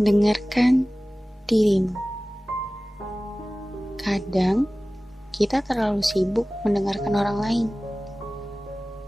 Dengarkan dirimu. Kadang kita terlalu sibuk mendengarkan orang lain,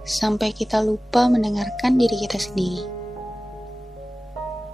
sampai kita lupa mendengarkan diri kita sendiri.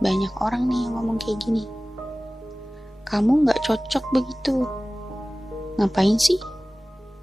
Banyak orang nih yang ngomong kayak gini. Kamu gak cocok begitu. Ngapain sih?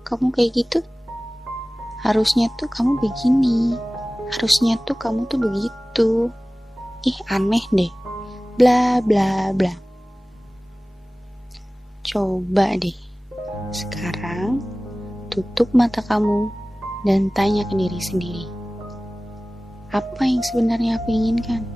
Kamu kayak gitu? Harusnya tuh kamu begini. Harusnya tuh kamu tuh begitu. Ih, aneh deh bla bla bla. Coba deh, sekarang tutup mata kamu dan tanya ke diri sendiri. Apa yang sebenarnya aku inginkan?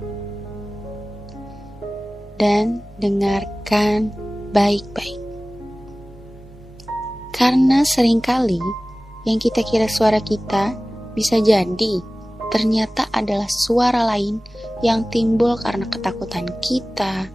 Dan dengarkan baik-baik. Karena sering kali yang kita kira suara kita bisa jadi ternyata adalah suara lain yang timbul karena ketakutan kita,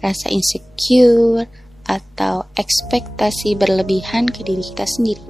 rasa insecure, atau ekspektasi berlebihan ke diri kita sendiri.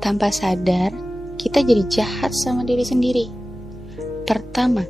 Tanpa sadar, kita jadi jahat sama diri sendiri. Pertama,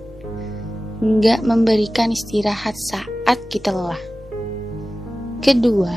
nggak memberikan istirahat saat kita lelah. Kedua,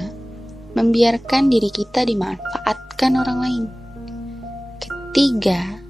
membiarkan diri kita dimanfaatkan orang lain. Ketiga,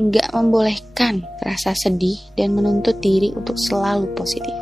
nggak membolehkan rasa sedih dan menuntut diri untuk selalu positif.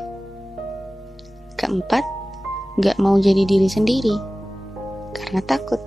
Keempat, nggak mau jadi diri sendiri karena takut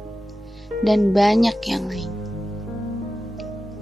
dan banyak yang lain.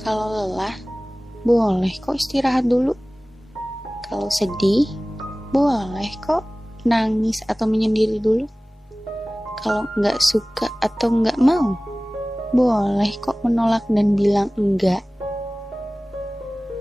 Kalau lelah, boleh kok istirahat dulu. Kalau sedih, boleh kok nangis atau menyendiri dulu. Kalau nggak suka atau nggak mau, boleh kok menolak dan bilang enggak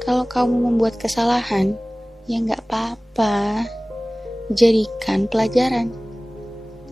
kalau kamu membuat kesalahan, ya nggak apa-apa. Jadikan pelajaran.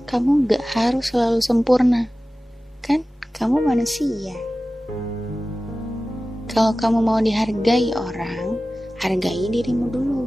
Kamu nggak harus selalu sempurna, kan? Kamu manusia. Kalau kamu mau dihargai orang, hargai dirimu dulu.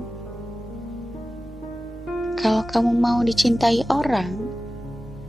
Kalau kamu mau dicintai orang,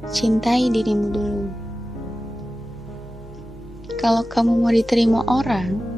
cintai dirimu dulu. Kalau kamu mau diterima orang,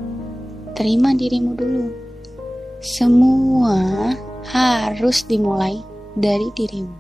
terima dirimu dulu. Semua harus dimulai dari dirimu.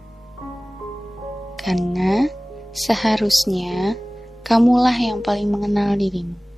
Karena seharusnya kamulah yang paling mengenal dirimu.